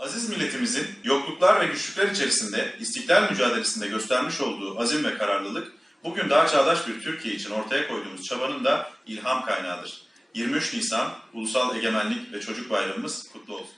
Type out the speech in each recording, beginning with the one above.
Aziz milletimizin yokluklar ve güçlükler içerisinde istiklal mücadelesinde göstermiş olduğu azim ve kararlılık bugün daha çağdaş bir Türkiye için ortaya koyduğumuz çabanın da ilham kaynağıdır. 23 Nisan Ulusal Egemenlik ve Çocuk Bayramımız kutlu olsun.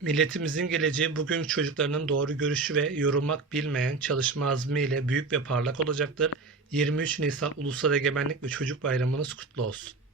Milletimizin geleceği bugün çocuklarının doğru görüşü ve yorulmak bilmeyen çalışma azmiyle büyük ve parlak olacaktır. 23 Nisan Ulusal Egemenlik ve Çocuk Bayramınız kutlu olsun.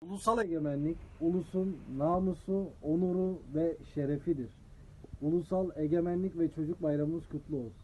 Ulusal egemenlik, ulusun namusu, onuru ve şerefidir. Ulusal Egemenlik ve Çocuk Bayramımız kutlu olsun.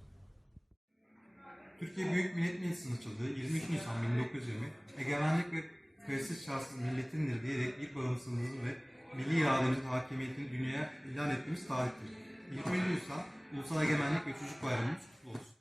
Türkiye Büyük Millet Meclisi'nin açıldığı 23 Nisan 1920, egemenlik ve kayıtsız şartsız milletindir diyerek ilk bağımsızlığımızı ve milli irademizin hakimiyetini dünyaya ilan ettiğimiz tarihtir. 23 Nisan Ulusal Egemenlik ve Çocuk Bayramımız kutlu olsun.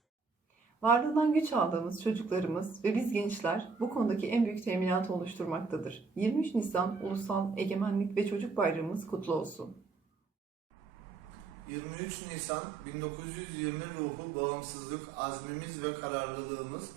Varlığından güç aldığımız çocuklarımız ve biz gençler bu konudaki en büyük teminatı oluşturmaktadır. 23 Nisan Ulusal Egemenlik ve Çocuk Bayramımız kutlu olsun. 23 Nisan 1920 ruhu bağımsızlık, azmimiz ve kararlılığımız,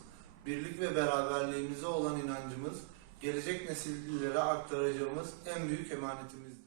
birlik ve beraberliğimize olan inancımız, gelecek nesillere aktaracağımız en büyük emanetimizdir.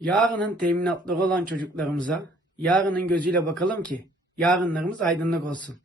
Yarının teminatları olan çocuklarımıza yarının gözüyle bakalım ki yarınlarımız aydınlık olsun.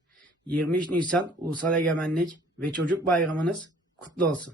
23 Nisan Ulusal Egemenlik ve Çocuk Bayramınız kutlu olsun.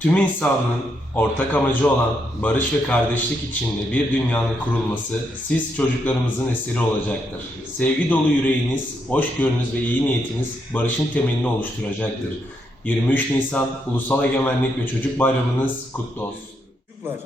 Tüm insanlığın ortak amacı olan barış ve kardeşlik içinde bir dünyanın kurulması siz çocuklarımızın eseri olacaktır. Sevgi dolu yüreğiniz, hoşgörünüz ve iyi niyetiniz barışın temelini oluşturacaktır. 23 Nisan Ulusal Egemenlik ve Çocuk Bayramınız kutlu olsun. Çocuklar,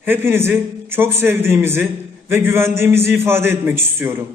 hepinizi çok sevdiğimizi ve güvendiğimizi ifade etmek istiyorum.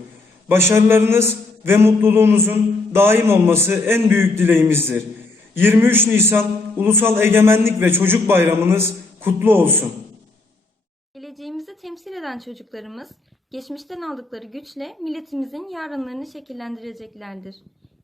Başarılarınız ve mutluluğunuzun daim olması en büyük dileğimizdir. 23 Nisan Ulusal Egemenlik ve Çocuk Bayramınız kutlu olsun. Geleceğimizi temsil eden çocuklarımız, geçmişten aldıkları güçle milletimizin yarınlarını şekillendireceklerdir.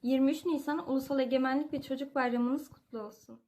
23 Nisan Ulusal Egemenlik ve Çocuk Bayramınız kutlu olsun.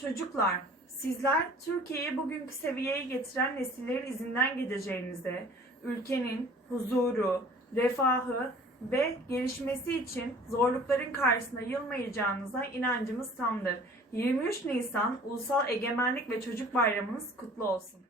Çocuklar, sizler Türkiye'yi bugünkü seviyeye getiren nesillerin izinden gideceğinize, ülkenin huzuru, refahı ve gelişmesi için zorlukların karşısında yılmayacağınıza inancımız tamdır. 23 Nisan Ulusal Egemenlik ve Çocuk Bayramınız kutlu olsun.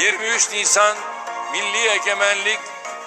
23 Nisan Milli Egemenlik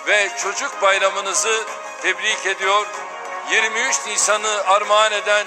ve Çocuk Bayramınızı tebrik ediyor. 23 Nisan'ı armağan eden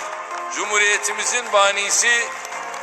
Cumhuriyetimizin banisi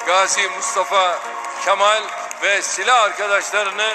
Gazi Mustafa Kemal ve silah arkadaşlarını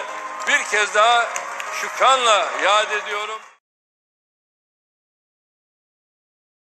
bir kez daha şükranla yad ediyorum.